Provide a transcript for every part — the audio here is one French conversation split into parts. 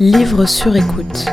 Livre sur écoute.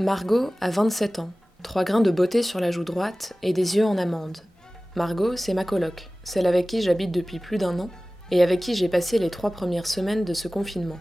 Margot a 27 ans, trois grains de beauté sur la joue droite et des yeux en amande. Margot, c'est ma coloc, celle avec qui j'habite depuis plus d'un an et avec qui j'ai passé les trois premières semaines de ce confinement.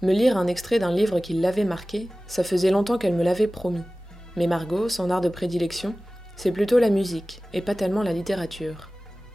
Me lire un extrait d'un livre qui l'avait marqué, ça faisait longtemps qu'elle me l'avait promis. Mais Margot, son art de prédilection, c'est plutôt la musique et pas tellement la littérature.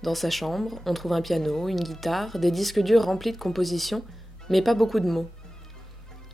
Dans sa chambre, on trouve un piano, une guitare, des disques durs remplis de compositions, mais pas beaucoup de mots.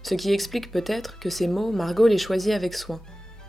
Ce qui explique peut-être que ces mots, Margot les choisit avec soin.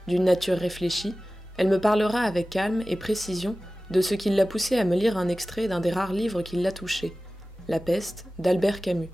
D'une nature réfléchie, elle me parlera avec calme et précision de ce qui l'a poussé à me lire un extrait d'un des rares livres qui l'a touché, La peste d'Albert Camus.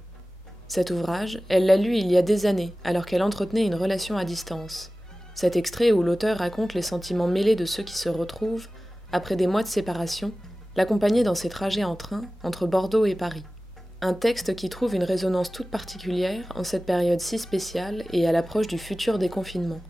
Cet ouvrage, elle l'a lu il y a des années, alors qu'elle entretenait une relation à distance. Cet extrait où l'auteur raconte les sentiments mêlés de ceux qui se retrouvent, après des mois de séparation, l'accompagner dans ses trajets en train entre Bordeaux et Paris. Un texte qui trouve une résonance toute particulière en cette période si spéciale et à l'approche du futur déconfinement.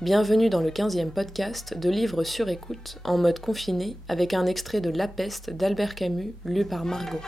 Bienvenue dans le 15e podcast de Livres sur écoute en mode confiné avec un extrait de La peste d'Albert Camus lu par Margot.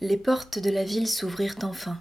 Les portes de la ville s'ouvrirent enfin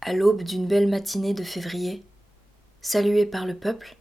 à l'aube d'une belle matinée de février, salué par le peuple,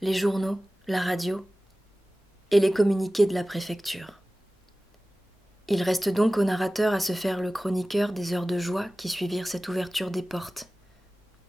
les journaux, la radio et les communiqués de la préfecture. Il reste donc au narrateur à se faire le chroniqueur des heures de joie qui suivirent cette ouverture des portes,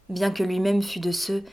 bien que lui-même fût de ceux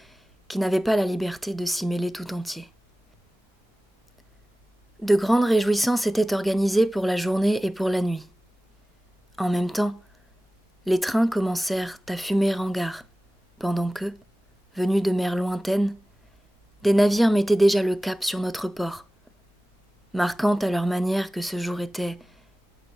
qui n'avaient pas la liberté de s'y mêler tout entier. De grandes réjouissances étaient organisées pour la journée et pour la nuit. En même temps, les trains commencèrent à fumer en gare, pendant que, venus de mer lointaine, des navires mettaient déjà le cap sur notre port, marquant à leur manière que ce jour était,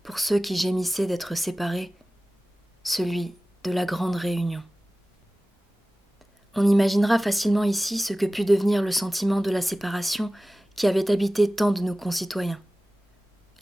pour ceux qui gémissaient d'être séparés, celui de la grande réunion. On imaginera facilement ici ce que put devenir le sentiment de la séparation qui avait habité tant de nos concitoyens.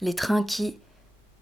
Les trains qui,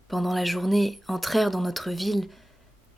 pendant la journée, entrèrent dans notre ville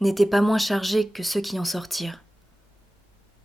n'étaient pas moins chargés que ceux qui en sortirent.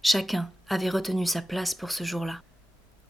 Chacun avait retenu sa place pour ce jour-là.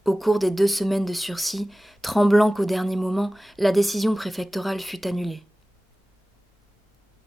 Au cours des deux semaines de sursis, tremblant qu'au dernier moment, la décision préfectorale fut annulée.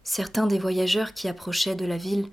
Certains des voyageurs qui approchaient de la ville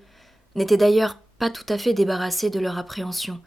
n'étaient d'ailleurs pas tout à fait débarrassés de leur appréhension,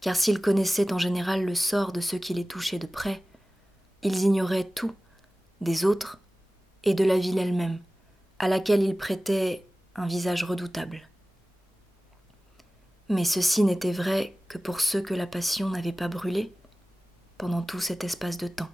car s'ils connaissaient en général le sort de ceux qui les touchaient de près, ils ignoraient tout des autres et de la ville elle-même, à laquelle ils prêtaient un visage redoutable. Mais ceci n'était vrai que pour ceux que la passion n'avait pas brûlé pendant tout cet espace de temps.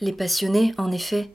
Les passionnés, en effet,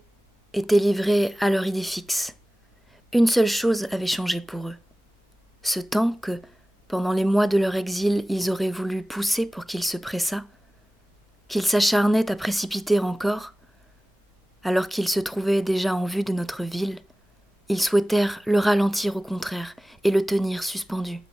étaient livrés à leur idée fixe. Une seule chose avait changé pour eux. Ce temps que, pendant les mois de leur exil, ils auraient voulu pousser pour qu'il se pressât, qu'ils s'acharnaient à précipiter encore, alors qu'ils se trouvaient déjà en vue de notre ville, ils souhaitèrent le ralentir au contraire et le tenir suspendu,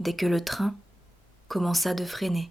dès que le train commença de freiner,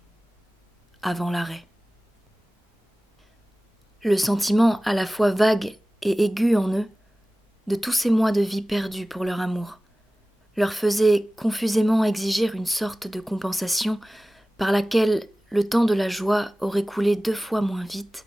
avant l'arrêt. Le sentiment à la fois vague et aigu en eux, de tous ces mois de vie perdus pour leur amour, leur faisait confusément exiger une sorte de compensation par laquelle le temps de la joie aurait coulé deux fois moins vite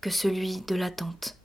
que celui de l'attente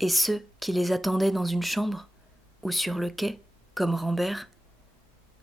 et ceux qui les attendaient dans une chambre ou sur le quai, comme Rambert,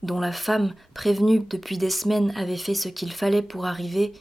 dont la femme, prévenue depuis des semaines, avait fait ce qu'il fallait pour arriver,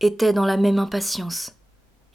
étaient dans la même impatience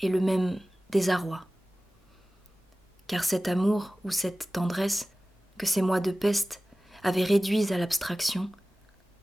et le même désarroi. Car cet amour ou cette tendresse que ces mois de peste avaient réduits à l'abstraction,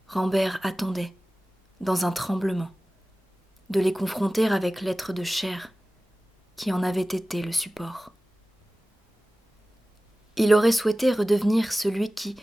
Rambert attendait, dans un tremblement, de les confronter avec l'être de chair qui en avait été le support. Il aurait souhaité redevenir celui qui,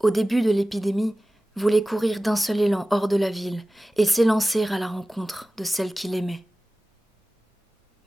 au début de l'épidémie, voulait courir d'un seul élan hors de la ville et s'élancer à la rencontre de celle qu'il aimait.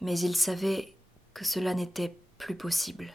Mais il savait que cela n'était plus possible.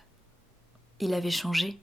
Il avait changé.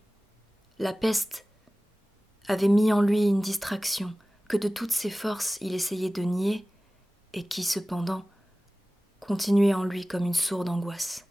La peste avait mis en lui une distraction que de toutes ses forces il essayait de nier et qui, cependant, continuait en lui comme une sourde angoisse.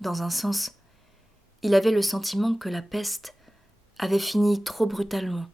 Dans un sens, il avait le sentiment que la peste avait fini trop brutalement,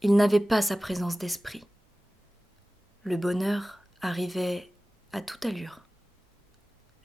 il n'avait pas sa présence d'esprit. Le bonheur arrivait à toute allure.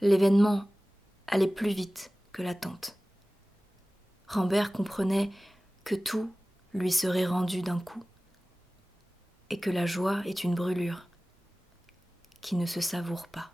L'événement allait plus vite que l'attente. Rambert comprenait que tout lui serait rendu d'un coup, et que la joie est une brûlure qui ne se savoure pas.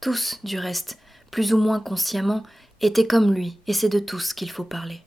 Tous, du reste, plus ou moins consciemment, étaient comme lui, et c'est de tous qu'il faut parler.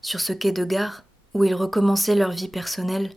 Sur ce quai de gare, où ils recommençaient leur vie personnelle,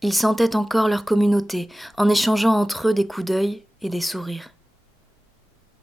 ils sentaient encore leur communauté en échangeant entre eux des coups d'œil et des sourires.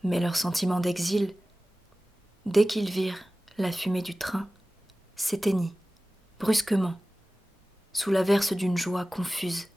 Mais leur sentiment d'exil, dès qu'ils virent la fumée du train, s'éteignit, brusquement, sous l'averse d'une joie confuse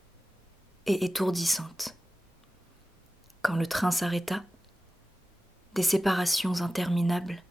et étourdissante. Quand le train s'arrêta, des séparations interminables,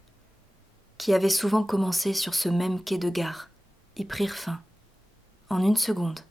qui avaient souvent commencé sur ce même quai de gare, y prirent fin, en une seconde,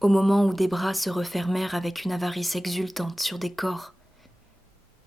au moment où des bras se refermèrent avec une avarice exultante sur des corps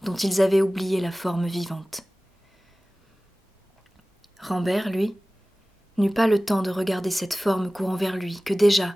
dont ils avaient oublié la forme vivante. Rambert, lui, n'eut pas le temps de regarder cette forme courant vers lui, que déjà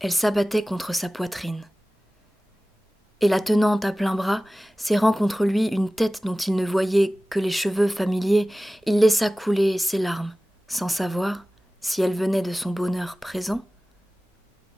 elle s'abattait contre sa poitrine. Et la tenant à plein bras, serrant contre lui une tête dont il ne voyait que les cheveux familiers, il laissa couler ses larmes, sans savoir si elles venaient de son bonheur présent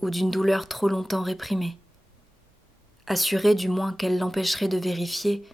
ou d'une douleur trop longtemps réprimée, assuré du moins qu'elle l'empêcherait de vérifier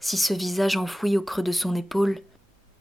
si ce visage enfoui au creux de son épaule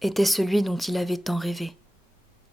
était celui dont il avait tant rêvé,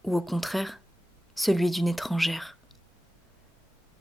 ou au contraire celui d'une étrangère.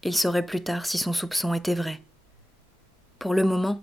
Il saurait plus tard si son soupçon était vrai. Pour le moment,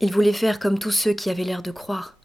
il voulait faire comme tous ceux qui avaient l'air de croire,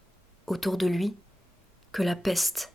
autour de lui, que la peste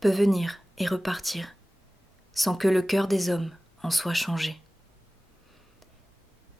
peut venir et repartir, sans que le cœur des hommes en soit changé.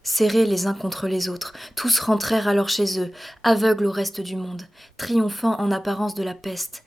Serrés les uns contre les autres, tous rentrèrent alors chez eux, aveugles au reste du monde, triomphant en apparence de la peste,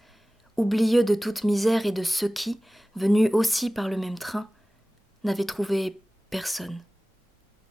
oublieux de toute misère et de ceux qui, venus aussi par le même train, n'avaient trouvé personne,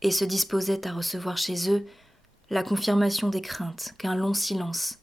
et se disposaient à recevoir chez eux la confirmation des craintes qu'un long silence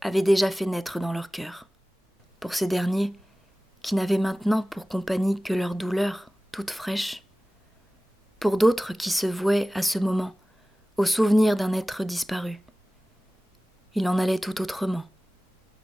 avait déjà fait naître dans leur cœur. Pour ces derniers, qui n'avaient maintenant pour compagnie que leur douleur toute fraîche, pour d'autres qui se vouaient à ce moment au souvenir d'un être disparu. Il en allait tout autrement,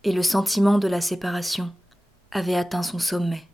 et le sentiment de la séparation avait atteint son sommet.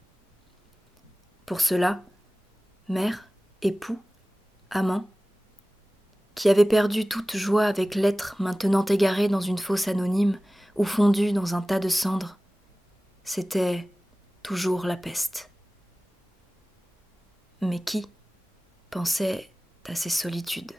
Pour cela, mère, époux, amant, qui avait perdu toute joie avec l'être maintenant égaré dans une fosse anonyme ou fondu dans un tas de cendres, c'était toujours la peste. Mais qui pensait à ces solitudes?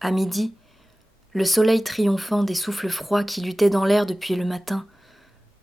À midi, le soleil triomphant des souffles froids qui luttaient dans l'air depuis le matin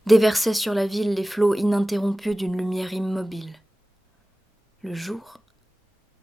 déversait sur la ville les flots ininterrompus d'une lumière immobile le jour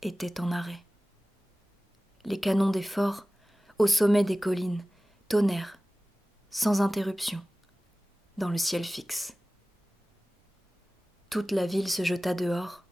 était en arrêt. Les canons des forts, au sommet des collines, tonnèrent, sans interruption, dans le ciel fixe. Toute la ville se jeta dehors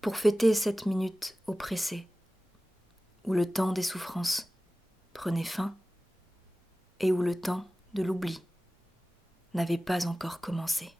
pour fêter cette minute oppressée, où le temps des souffrances prenait fin et où le temps de l'oubli n'avait pas encore commencé.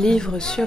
Livre sur